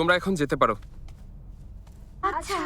তোমরা এখন যেতে পারো। আচ্ছা।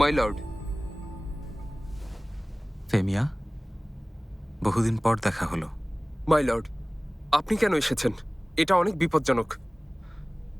মাই লর্ড ফেমিয়া? বহুদিন পর দেখা হলো। মাই লর্ড আপনি কেন এসেছেন? এটা অনেক বিপজ্জনক।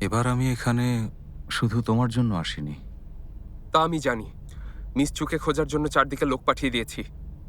এবার আমি এখানে শুধু তোমার জন্য আসিনি। তা আমি জানি। মিস চুকে খোঁজার জন্য চারদিকে লোক পাঠিয়ে দিয়েছি।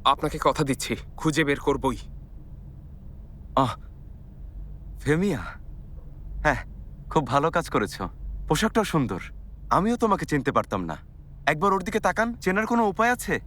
আপনাকে কথা দিচ্ছি খুঁজে বের করবই। আহ ফেমিয়া। হ্যাঁ খুব ভালো কাজ করেছ। পোশাকটাও সুন্দর। আমিও তোমাকে চিনতে পারতাম না। একবার ওর দিকে তাকান চেনার কোনো উপায় আছে?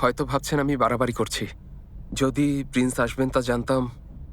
হয়তো ভাবছেন আমি বাড়াবাড়ি করছি। যদি প্রিন্স আসবেন তা জানতাম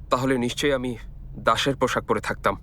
তাহলে নিশ্চয়ই আমি দাসের পোশাক পরে থাকতাম।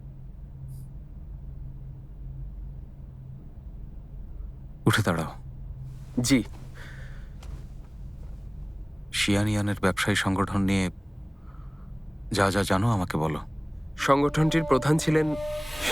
উঠে দাঁড়াও। জি। শিয়ানিয়ানের ব্যবসায়ী সংগঠন নিয়ে যা যা জানো আমাকে বলো। সংগঠনটির প্রধান ছিলেন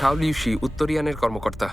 শাওলিউসি উত্তরিয়ানের কর্মকর্তা।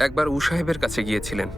একবার উ সাহেবের কাছে গিয়েছিলেন।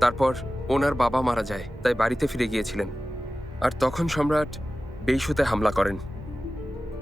তারপর ওনার বাবা মারা যায়, তাই বাড়িতে ফিরে গিয়েছিলেন। আর তখন সম্রাট বেইসুতে হামলা করেন।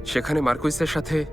সেখানে মার্কুইসের সাথে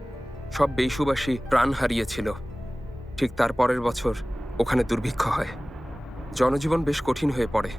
সব বেইসুবাসী প্রাণ হারিয়েছিল। ঠিক তার পরের বছর ওখানে দুর্ভিক্ষ হয়। জনজীবন বেশ কঠিন হয়ে পড়ে।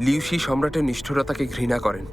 লিউসি সম্রাটের নিষ্ঠুরতাকে ঘৃণা করেন।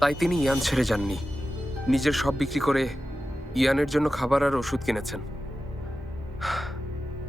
তাই তিনি ইয়ান ছেড়ে যাননি। নিজের সব বিক্রি করে ইয়ানের জন্য খাবার আর ওষুধ কিনেছেন।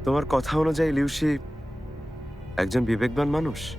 তোমার কথা অনুযায়ী লিউসি একজন বিবেকবান মানুষ?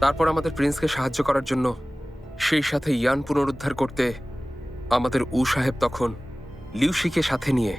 তারপর আমাদের প্রিন্সকে সাহায্য করার জন্য সেই সাথে ইয়ান পুনরুদ্ধার করতে আমাদের উ সাহেব তখন লিউসিকে সাথে নিয়ে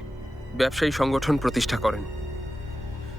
ব্যবসায়ী সংগঠন প্রতিষ্ঠা করেন।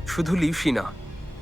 শুধু লিউসি না,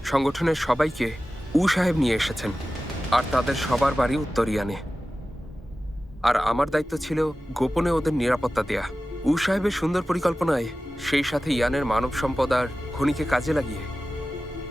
সংগঠনের সবাইকে উ সাহেব নিয়ে এসেছেন আর তাদের সবার বাড়ি উত্তর ইয়ানে। আর আমার দায়িত্ব ছিল গোপনে ওদের নিরাপত্তা দেয়া। উ সাহেবের সুন্দর পরিকল্পনায় সেই সাথে ইয়ানের মানব সম্পদ আর খনিকে কাজে লাগিয়ে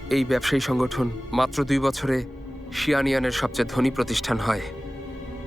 এই ব্যবসায়ী সংগঠন মাত্র দুই বছরে শিয়ানিয়ানের সবচেয়ে ধনী প্রতিষ্ঠান হয়।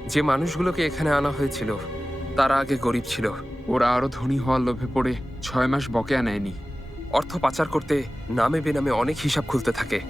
যে মানুষগুলোকে এখানে আনা হয়েছিল তারা আগে গরিব ছিল। ওরা আরও ধনী হওয়ার লোভে পড়ে ছয় মাস বকেয়া নেয়নি। অর্থ পাচার করতে নামে বেনামে অনেক হিসাব খুলতে থাকে।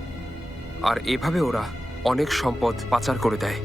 আর এভাবে ওরা অনেক সম্পদ পাচার করে দেয়।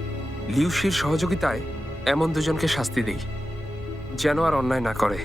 লিউসির সহযোগিতায় এমন দুজনকে শাস্তি দেই যেন আর অন্যায় না করে।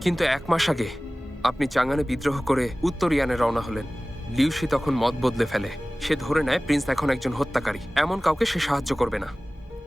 কিন্তু এক মাস আগে আপনি চাঙ্গানে বিদ্রোহ করে উত্তর ইয়ানে রওনা হলেন। লিউসি তখন মত বদলে ফেলে। সে ধরে নেয় প্রিন্স এখন একজন হত্যাকারী। এমন কাউকে সে সাহায্য করবে না।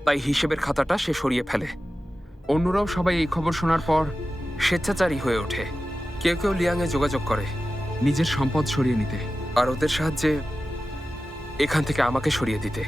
তাই হিসেবের খাতাটা সে সরিয়ে ফেলে। অন্যরাও সবাই এই খবর শোনার পর স্বেচ্ছাচারী হয়ে ওঠে। কেউ কেউ লিয়াংয়ে যোগাযোগ করে নিজের সম্পদ সরিয়ে নিতে। আর ওদের সাহায্যে এখান থেকে আমাকে সরিয়ে দিতে।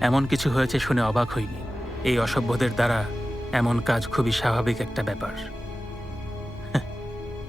এমন কিছু হয়েছে শুনে অবাক হইনি। এই অসভ্যদের দ্বারা এমন কাজ খুবই স্বাভাবিক একটা ব্যাপার।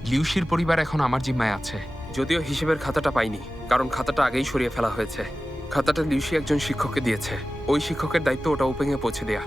লিউসির পরিবার এখন আমার জিম্মায় আছে। যদিও হিসেবের খাতাটা পাইনি, কারণ খাতাটা আগেই সরিয়ে ফেলা হয়েছে। খাতাটা লিউসি একজন শিক্ষককে দিয়েছে। ওই শিক্ষকের দায়িত্ব ওটা ওপেংয়ে পৌঁছে দেয়া।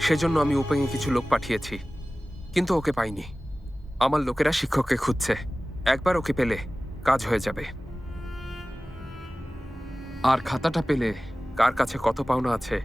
সেজন্য আমি ওপেংয়ে কিছু লোক পাঠিয়েছি। কিন্তু ওকে পাইনি। আমার লোকেরা শিক্ষককে খুঁজছে। একবার ওকে পেলে কাজ হয়ে যাবে। আর খাতাটা পেলে কার কাছে কত পাওনা আছে,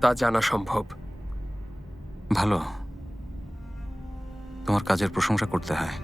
তা জানা সম্ভব। ভালো। তোমার কাজের প্রশংসা করতে হয়।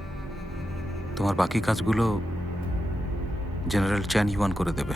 তোমার বাকি কাজগুলো জেনারেল চ্যান ইউয়ান করে দেবে।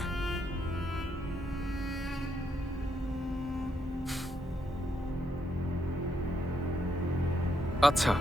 আচ্ছা।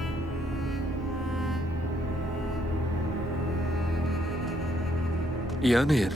ইয়ানের?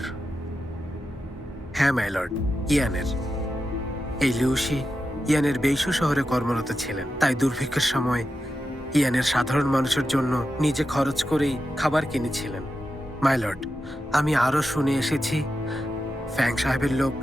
হ্যাঁ মাইলর্ড ইয়ানের। এই লিউসি ইয়ানের বেইসু শহরে কর্মরত ছিলেন। তাই দুর্ভিক্ষের সময় ইয়ানের সাধারণ মানুষের জন্য নিজে খরচ করেই খাবার কিনেছিলেন। মাইলর্ড আমি আরও শুনে এসেছি ফ্যাং সাহেবের লোক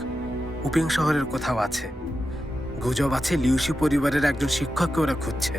উপিং শহরের কোথাও আছে। গুজব আছে লিউসি পরিবারের একজন শিক্ষককে ওরা খুঁজছে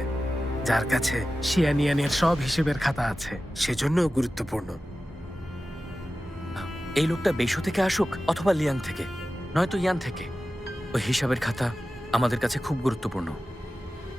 যার কাছে শিয়ানিয়ানের সব হিসেবের খাতা আছে সেজন্য গুরুত্বপূর্ণ। এই লোকটা বেশু থেকে আসুক অথবা লিয়াং থেকে নয়তো ইয়ান থেকে ওই হিসাবের খাতা আমাদের কাছে খুব গুরুত্বপূর্ণ।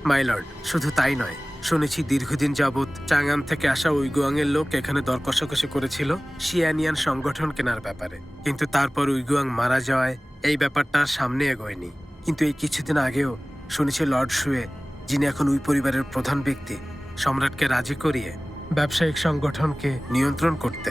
মাইলর্ড শুধু তাই নয় শুনেছি দীর্ঘদিন যাবৎ চাঙ্গান থেকে আসা উইগুয়াংয়ের লোক এখানে দর কষাকষি করেছিল শিয়ানিয়ান সংগঠন কেনার ব্যাপারে। কিন্তু তারপর উইগুয়াং মারা যাওয়ায় এই ব্যাপারটা সামনে এগোয়নি। কিন্তু এই কিছুদিন আগেও শুনেছি লর্ড শুয়ে, যিনি এখন ওই পরিবারের প্রধান ব্যক্তি, সম্রাটকে রাজি করিয়ে ব্যবসায়িক সংগঠনকে নিয়ন্ত্রণ করতে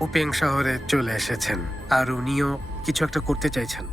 উপেং শহরে চলে এসেছেন। আর উনিও কিছু একটা করতে চাইছেন।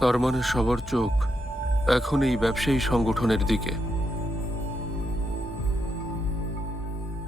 তার মানে সবার চোখ এখন এই ব্যবসায়ী সংগঠনের দিকে।